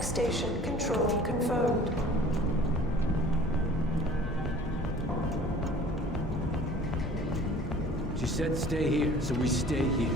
Rifleman Station control confirmed. She said stay here, so we stay here.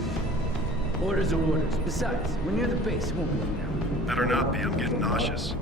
Orders are orders. Besides, we're near the base. It won't be long now. Better not be, I'm getting nauseous.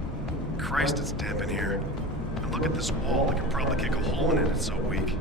Christ, it's damp in here. And look at this wall, I could probably kick a hole in it, it's so weak.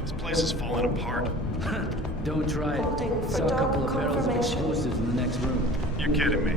This place is falling apart. Don't try it. Holding for Saw a couple of barrels of explosives in the next room. You're kidding me.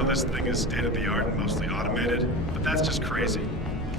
I know this thing is state of the art and mostly automated, but that's just crazy.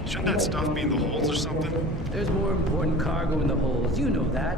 Shouldn't that stuff be in the holds or something? There's more important cargo in the holes. You know that.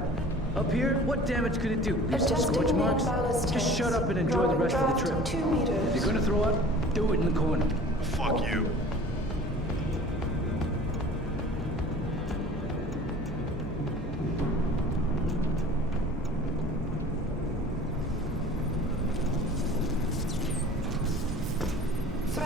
Up here, what damage could it do? Leave some scorch marks? Just shut up and enjoy the rest of the trip. Two meters. If you're gonna throw up, do it in the corner. Fuck you.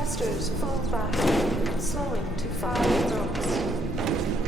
Thrusters fall back, slowing to five knots.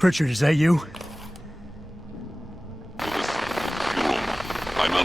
Pritchard, is that you? I'm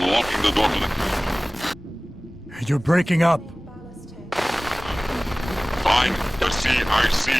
unlocking the door to. You're breaking up. Ballast tank. Fine, the CIC.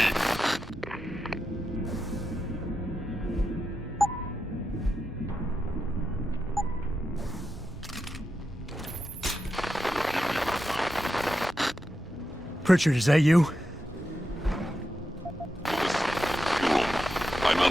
Pritchard, is that you?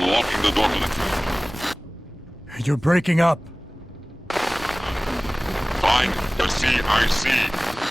I'm the door to the... You're breaking up. Fine, the CIC. Clear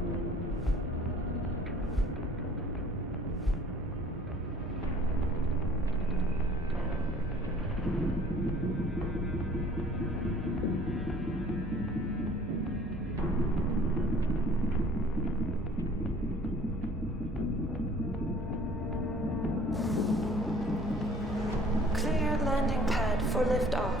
landing pad for liftoff.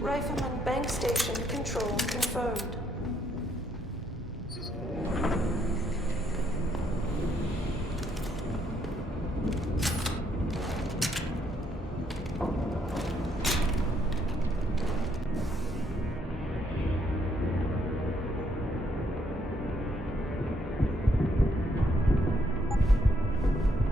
Rifleman Bank Station control confirmed.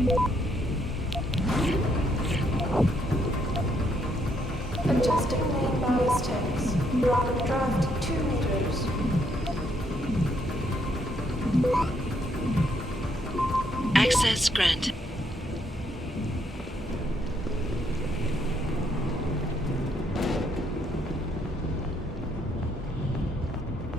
Adjusting main ballistics. Rocket draft 2 meters. Access granted.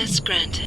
Access granted.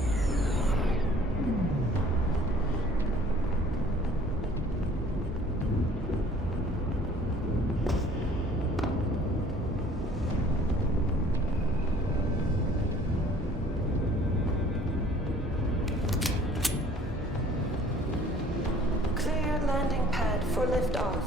Clear landing pad for liftoff.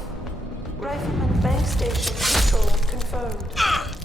Rifleman bank station control confirmed. Ah!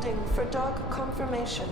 For dog confirmation.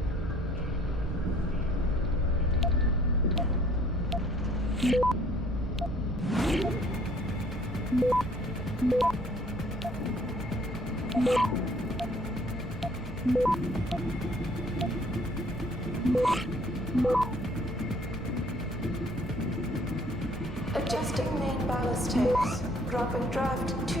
Adjusting main ballistics. Dropping draft 2 meters.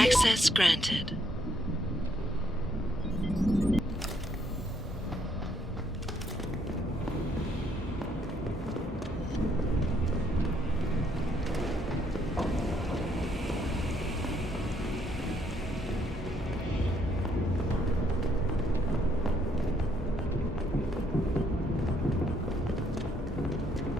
Access granted.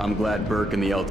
I'm glad Burke and the L.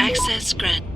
Access granted.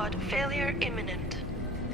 Pod failure imminent.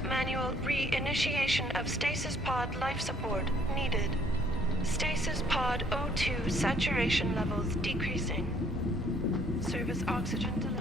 Manual re-initiation of stasis pod life support needed. Stasis pod O2 saturation levels decreasing. Service oxygen delivery